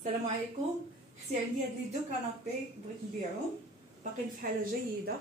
السلام عليكم. أختي عندي هاد les deux canapés بغيت نبيعهم باقيين في حالة جيدة.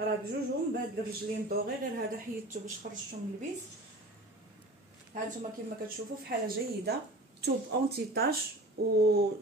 راه بجوجهم بهاد الرجلين دوغي غير هذا حيدته باش خرجته من البيت. ها نتوما كما كتشوفوا في حالة جيدة. توب anti-tache و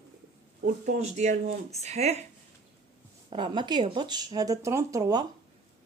والبونج ديالهم صحيح. راه ما كيهبطش. هذا 33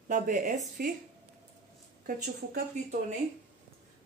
لا بي إس فيه. كتشوفوا capitonné.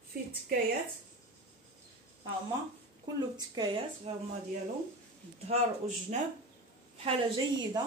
فيه تكايات. هما كله بتكايات هما ديالهم الظهر والجناب بحالة جيدة.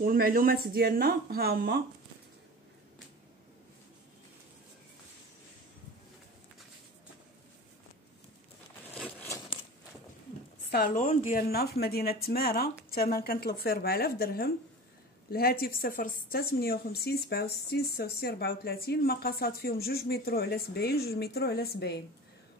والمعلومات ديالنا ها هما. الصالون ديالنا في مدينة تمارة الثمن كنطلب فيه 4000 درهم. الهاتف صفر ستة ثمانية وخمسين سبعة وستين ستة وستين ربعة وثلاثين المقاسات فيهم جوج مترو على سبعين جوج مترو على سبعين.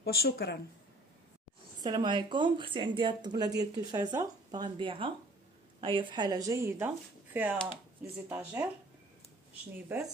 وشكرا. السلام عليكم. أختي عندي هاد الطبلة ديال التلفازة باغا نبيعها. هي في حالة جيدة فيها les étagères شنيبات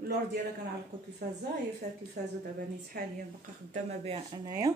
اللور ديالها كنعلقو التلفازة هي فيها التلفازة دابا نيت حاليا باقا خدامة بها أنايا.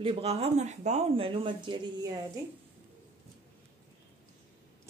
اللي بغاها مرحبا والمعلومات ديالي هي هذه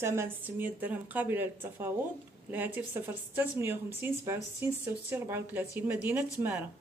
ثمن 600 درهم قابلة للتفاوض الهاتف صفر ستة ثمانية وخمسين سبعة وستين ستة وستين ربعة وثلاثين مدينة تمارة.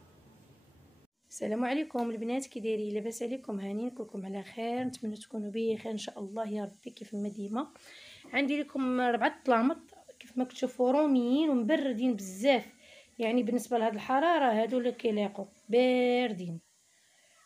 السلام عليكم البنات كي دايرين؟ لاباس عليكم هانيين كلكم على خير نتمنى تكونوا بخير إن شاء الله يا ربي كيف ما ديما. عندي لكم ربعة طلامط كيف ما كتشوفوا روميين ومبردين بزاف. يعني بالنسبة لهاد الحرارة هادو اللي كيلاقوا باردين.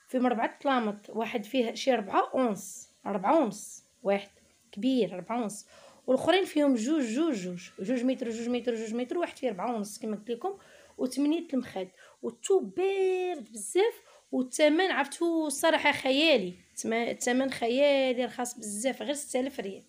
فيهم ربعة طلامط واحد فيه شي ربعة اونص ربعة ونص واحد. كبير ربعة ونص. والآخرين فيهم جوج جوج جوج. جوج متر جوج متر جوج متر واحد فيه ربعة ونص كما قلت لكم. وثمانية المخاد والتو بارد بزاف والثمن عرفتو الصراحه خيالي. الثمن خيالي رخاص بزاف غير 6000 ريال.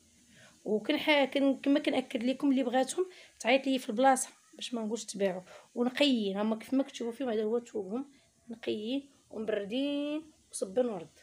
وكن كما كنأكد لكم اللي بغاتهم تعيط لي في البلاصة باش ما نقولش تباعوا ونقيين هما كيف ما فيهم هذا هو توبهم نقيين ومبردين وصبن ورد.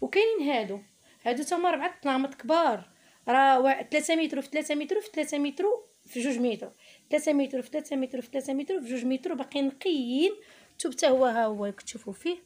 وكاينين هادو. هادو تما ربعة طنامط كبار. راه 3 متر في 3 متر في 3 متر في جوج متر. 3 متر في 3 متر في 3 متر في جوج متر. باقيين نقيين. توب حتى هو ها هو كتشوفوا فيه.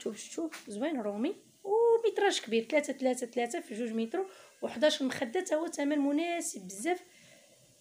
توب شتو زوين رومي. ومتراج كبير. 3 3 3 في جوج متر. و11 مخدة. تا هو ثمن مناسب بزاف.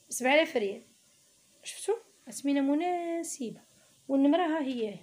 7000 ريال. شفتوا اثمنه مناسبة. والنمره ها هي.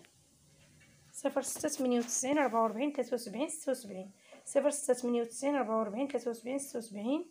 صفر ستة ثمانية وتسعين ربعة وربعين ثلاثة وسبعين ستة وسبعين. صفر ستة ثمانية وتسعين ربعة وربعين ثلاثة وسبعين ستة وسبعين.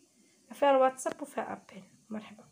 فيها الواتساب وفيها appel. مرحبا.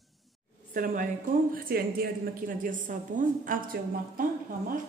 السلام عليكم. أختي عندي هاد الماكينة ديال الصابون اكتيف مارطان marque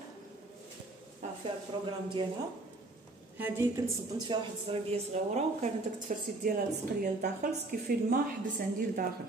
ها فيها ال programme ديالها. هادي كنت صبنت فيها واحد الزرابية صغيرة وكان داك التفرسيت ديالها لصق ليا لداخل كيفي الماء حبس عندي لداخل.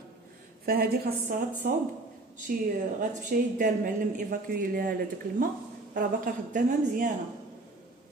فهادي خاصها تصوب شي غتمشي يديها المعلم ايفاكوي ليها لداك الماء. راه باقا خدامة مزيانة.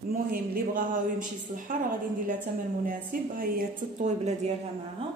المهم اللي بغاها ويمشي يصلحها راه غادي ندير لها ثمن مناسب. ها هي الطويبله ديالها معاها.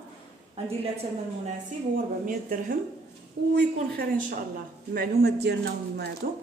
غندير لها ثمن مناسب هو 400 درهم ويكون خير إن شاء الله. المعلومات ديالنا هما هادو.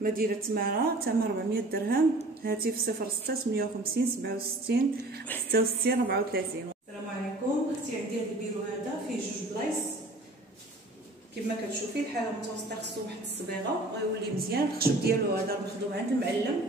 مدينة تمارة ثمن 400 درهم. هاتف صفر ستة ثمانية وخمسين سبعة وستين ستة وستين ربعة وثلاثين. السلام عليكم. أختي عندي هاد البيرو هذا فيه جوج بلايص كما كتشوفي الحاله المتوسطه خصو واحد الصبيغة غيولي مزيان الخشب ديالو هذا مخدوم عند المعلم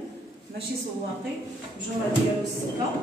ماشي سواقي الجوره ديالو السكة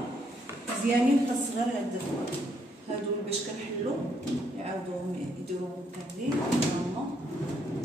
مزيانين خاص غير هاد هادو باش كنحلو يعاودوهم يديروهم كاملين هما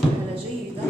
حاله جيده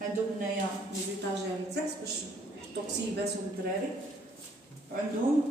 هادو هنايا ليطاجير لتحت باش يحطو كتيباتهم الدراري وعندهم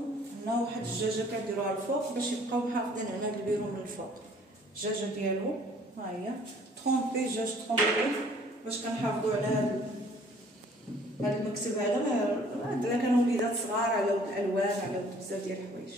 هنا واحد الدجاجه كيديروها الفوق باش يبقاو محافظين على البيرو من الفوق. الدجاجه ديالو. ها هي. طرومبي دجاج طرومبي باش كنحافظوا على هاد هاد المكتب هذا؟ عندنا. كانوا وليدات صغار على الالوان على بزاف ديال الحوايج.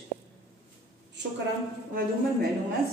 شكرا. وهادو هما المعلومات.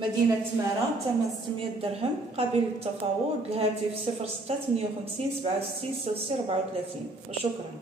مدينة تمارة ثمن 600 درهم قابل للتفاوض. الهاتف صفر ستة ثمانية وخمسين سبعة وستين ستة وستين ربعة وثلاثين. وشكرا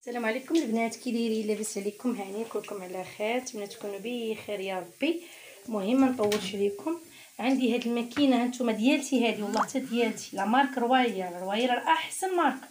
السلام عليكم. البنات كي دايرين لاباس عليكم هاني. كلكم على خير. نتمنى تكونوا بخير يا ربي. المهم ما نطولش عليكم عندي هاد الماكينة هانتوما ديالتي هادي والله حتى ديالتي. la marque روايال روايال أحسن ماركه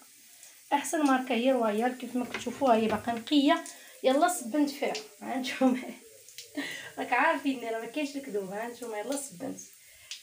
أحسن ماركه هي روايال كيف ما كتشوفوها هي باقا نقية. يلا صبنت فيها. هانتوما. راك عارفين راه ما كاينش الكذوب ها نتوما يلاه السبنت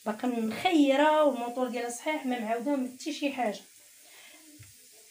باقا مخيرة والموطور ديالها صحيح ما معاودة ما حتى شي حاجة.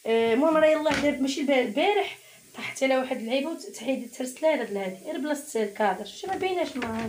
آه، المهم راه يلاه ماشي البارح. طاحت على واحد اللعيبه وتحيد ترست لها هاد غير بلاصة الكادر. شتي ما بايناش ما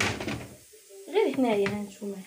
غير هنايا ها نتوما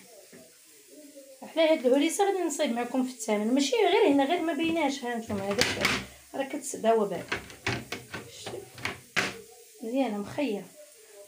على هاد الهريسه غادي نصايب معكم في الثمن. ماشي غير هنا غير ما بيناش ها نتوما هذا راه كتسد هو باب مزيانة مخيه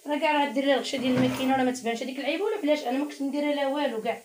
راه كاع راه ديري الغشه ديال الماكينة ولا ما تبانش. هذيك العيبه ولا بلاش؟ أنا ما كنت نديرها لا والو كاع.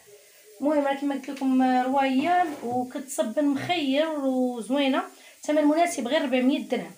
المهم راه كما قلت لكم روايه وكتصبن مخير وزوينة. ثمن مناسب غير 400 درهم.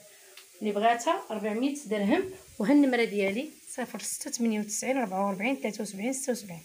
اللي بغاتها 400 درهم وها النمره ديالي 0698 44 73 76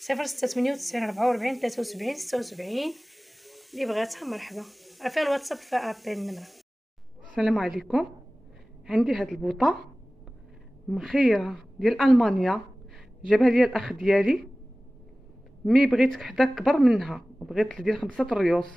0698 44 73 76 اللي بغاتها مرحبا. راه الواتساب فيها أبل النمره السلام عليكم. عندي هاد البوطة مخيره ديال ألمانيا. جابها لي الأخ ديالي. مي بغيت حدا كبر منها وبغيت ندير خمسة ريوس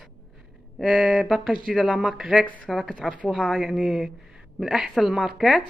أه باقا جديدة لا مارك غيكس راه كتعرفوها يعني من أحسن الماركات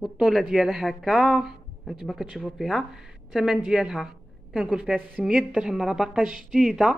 والطولة ديالها هكا انتما كتشوفوا فيها الثمن ديالها. كنقول فيها 600 درهم راه باقا جديدة.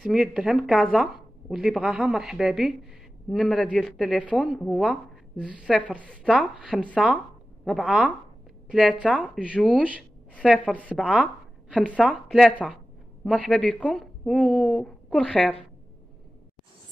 600 درهم كازا واللي بغاها مرحبا به النمرة ديال التليفون هو صفر ستة خمسة ربعة ثلاثة جوج صفر سبعة خمسة ثلاثة مرحبا بكم وكل خير.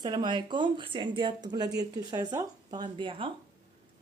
السلام عليكم. أختي عندي هاد الطبلة ديال التلفازة باغا نبيعها.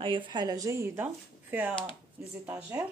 هي في حالة جيدة فيها لي زيطاجير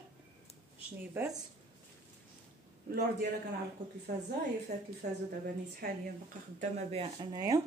شنيبات. اللور ديالها كنعلقو التلفازة هي فيها التلفازة دابا نيت حاليا باقا خدامة بها أنايا.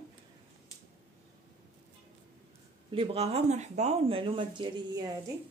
اللي بغاها مرحبا والمعلومات ديالي هي هذه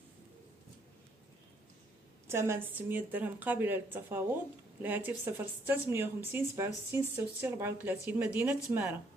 ثمن 600 درهم قابلة للتفاوض الهاتف 06 58 67 66 34 مدينة تمارة.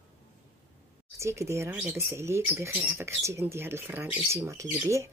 أختي كديره لاباس عليك بخير عافاك أختي عندي هذا الفران التيماط للبيع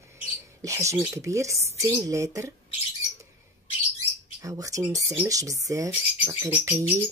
الحجم الكبير 60 لتر. ها هو أختي مستعملش بزاف باقي نقي.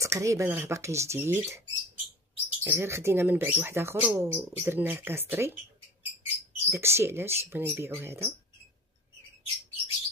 تقريبا راه باقي جديد. غير خدينا من بعد واحد آخر ودرناه encastré. داكشي علاش بغينا نبيعو هذا.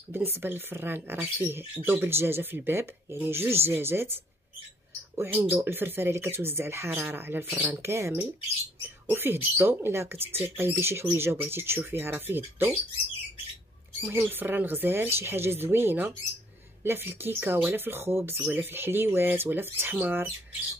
بالنسبة للفران راه فيه double دجاجه في الباب يعني جوج دجاجات وعنده الفرفرة اللي كتوزع الحرارة على الفران كامل. وفيه الضو. إلا كتطيبي شي حويجة وبغيتي تشوفيها راه فيه الضو. المهم الفران غزال شي حاجة زوينة. لا في الكيكة ولا في الخبز ولا في الحليوات ولا في التحمار.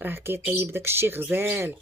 راه كيطيب داكشي غزال.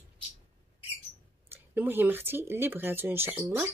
المهم أختي اللي بغاتو إن شاء الله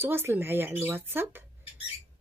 تواصل معايا على الواتساب.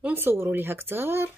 ونصوروا ليها كتار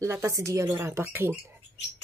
لاطات ديالو راه باقيين.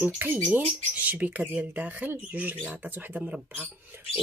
نقيين الشبيكة ديال الداخل جوج لاطات وحدة مربعة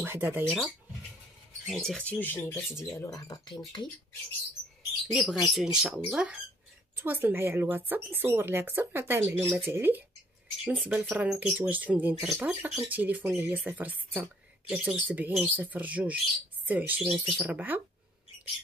وحدة دايرة. هانتي أختي والجنيبات ديالو راه باقي نقي. اللي بغاتو إن شاء الله تواصل معايا على الواتساب نصور لها أكثر نعطيها معلومات عليه. بالنسبة للفران اللي كيتواجد في مدينة الرباط رقم التليفون اللي هي 06 73 02 26 04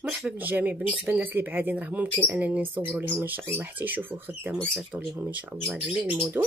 مرحبا بالجميع. بالنسبة للناس اللي بعادين راه ممكن أنني نصور لهم إن شاء الله حتى يشوفوا خدام ونصيفطوا لهم إن شاء الله جميع المدن.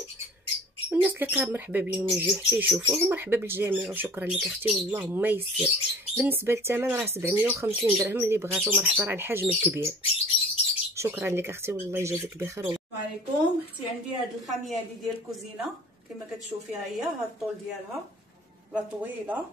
والناس اللي قراب مرحبا بهم يجيو حتى يشوفوه. مرحبا بالجميع وشكرا لك أختي. والله يسر. بالنسبة للثمن راه 750 درهم اللي بغاتو. مرحبا راه الحجم الكبير. شكرا لك أختي. والله يجازيك بخير. السلام عليكم. أختي عندي هاد الخامية هادي ديال الكوزينة. كما كتشوفيها هي هاد الطول ديالها. لا طويلة.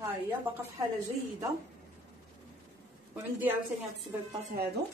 ها هي باقا في حالة جيدة. وعندي عاوتاني هاد الصبيبطات هادو.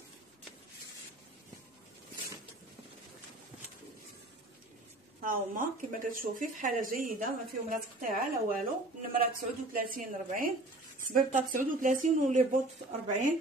ها هما كما كتشوفي في حالة جيدة ما فيهم لا تقطيعه لا والو. النمره 39 40 صبيبطه 39 ولي بوط 40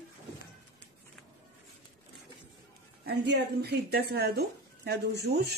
عندي هاد المخيدات هادو هادو جوج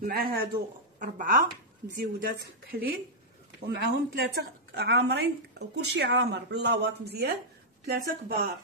مع هادو أربعة مزيودات كحلين ومعهم ثلاثة عامرين وكلشي عامر باللاواط مزيان. ثلاثة كبار.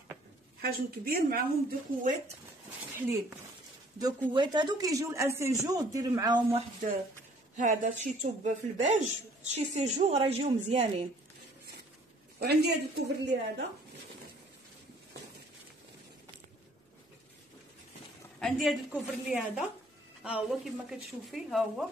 حجم كبير معاهم دو كويت كحلين دو كويت هادو كيجيو الان سيجور ديري معاهم واحد هذا شي توب في الباج شي سيجور راه يجيو مزيانين. وعندي هاد الكوفرلي هذا. عندي هذا الكوفرلي هذا. ها هو كما كتشوفي ها هو.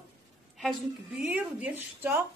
حجم كبير وديال الشتاء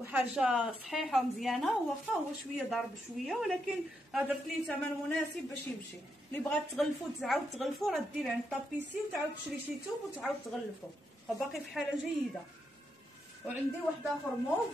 وحاجة صحيحة ومزيانة واخا هو شوية ضارب شوية ولكن درت ليه ثمن مناسب باش يمشي. اللي بغات تغلفو تعاود تغلفو راه دير عند tapissier وتعاود تشري شي توب وتعاود تغلفو. وباقي في حالة جيدة. وعندي واحد آخر موف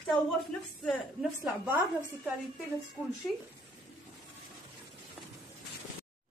حتى هو في نفس نفس العبار نفس ال qualité نفس كلشي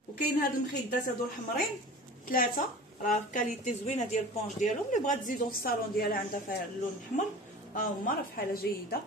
وكاين هاد المخيدات هادو الحمرين ثلاثة. راه qualité زوينة ديال البونج ديالهم اللي بغات تزيدو في الصالون ديالها عندها فيها اللون الأحمر. ها هما راه في حالة جيدة.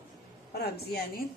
راه مزيانين.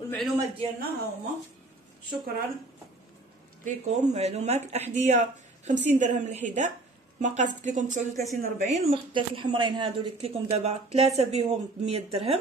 والمعلومات ديالنا ها هما. شكرا لكم. معلومات. الأحذية 50 درهم الحذاء. مقاس قلت لكم 39 40 المخدات الحمرين هادو اللي قلت لكم دابا ثلاثة بهم ب 100 درهم.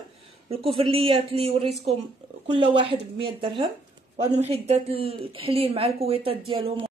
الكوفرليات اللي وريتكم كل واحد ب 100 درهم. وهاد المخدات الكحلين مع الكويطات ديالهم.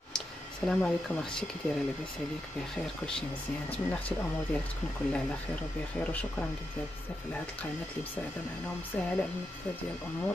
السلام عليكم أختي كي دايرة لاباس عليك؟ بخير كلشي مزيان. نتمنى أختي الأمور ديالك تكون كلها على خير وبخير وشكرا بزاف بزاف على هاد القناة اللي مساعدة معنا ومسهله علينا بزاف ديال الأمور.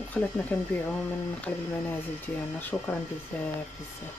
وخلاتنا كنبيعو من قلب المنازل ديالنا. شكرا بزاف بزاف.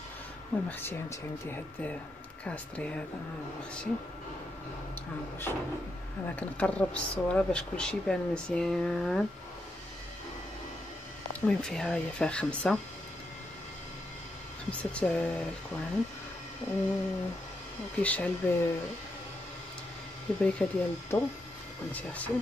المهم أختي أنت عندي هاد كاستري هذا أختي. ها أنا كنقرب الصورة باش كلشي يبان مزيان. المهم فيها هي فيها خمسة. خمسة الكوان وكيشعل ببريكة ديال الضو فهمتي أختي.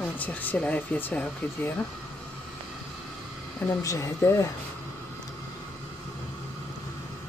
هانتي أختي العافية تاعو كي دايره أنا مجهداه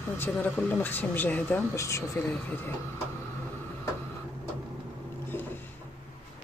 هانتي أنا كل ما أختي مجهده باش تشوفي العافيه ديالها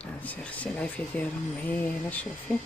هانتي أختي العافيه ديالهم معينه شوفي.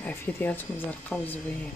العافيه ديالهم زرقاء وزوينين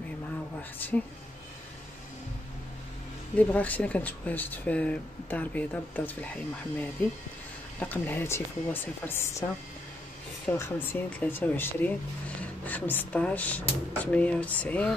المهم ها هو أختي اللي بغى أختي أنا كنتواجد في الدار البيضاء بالضبط في الحي المحمدي رقم الهاتف هو صفر ستة ستة وخمسين ثلاثة وعشرين خمسطاش تمنية وتسعين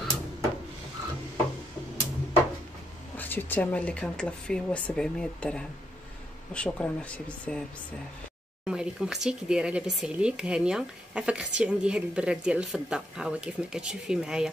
أختي الثمن اللي كنطلب فيه هو سبعمية درهم. وشكرا أختي بزاف بزاف. السلام عليكم أختي كي دايرة لاباس عليك هانية. عافاك أختي عندي هاد البراد ديال الفضة. ها هو كيف ما كتشوفي معايا.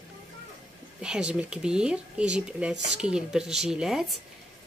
الحجم الكبير كيجي على هاد الشكل بالرجيلات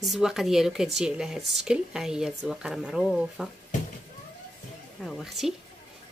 الزواقة ديالو كتجي على هاد الشكل. ها هي الزواقة راه معروفة. ها هو أختي.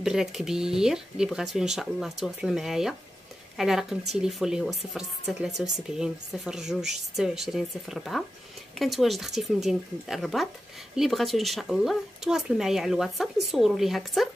براد كبير اللي بغاتو إن شاء الله تواصل معايا. على رقم التليفون اللي هو صفر ستة ثلاثة وسبعين صفر ربعة. كانت واجد أختي في مدينة الرباط. اللي بغاتو إن شاء الله تواصل معايا على الواتساب نصوروا ليها أكثر.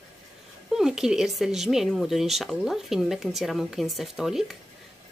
وممكن الارسال لجميع المدن إن شاء الله فين ما كنتي راه ممكن نصيفطوا لك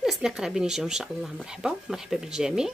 الناس اللي قرابين يجيو إن شاء الله مرحبا مرحبا بالجميع.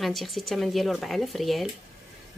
هانتي أختي الثمن ديالو 4000 ريال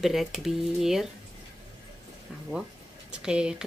براد كبير. ها هو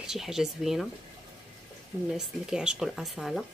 شي حاجة زوينة. الناس اللي كيعشقوا الأصالة.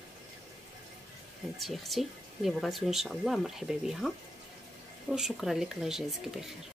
هانتي أختي. اللي بغاتو إن شاء الله مرحبا بها وشكرا لك. الله يجازيك بخير.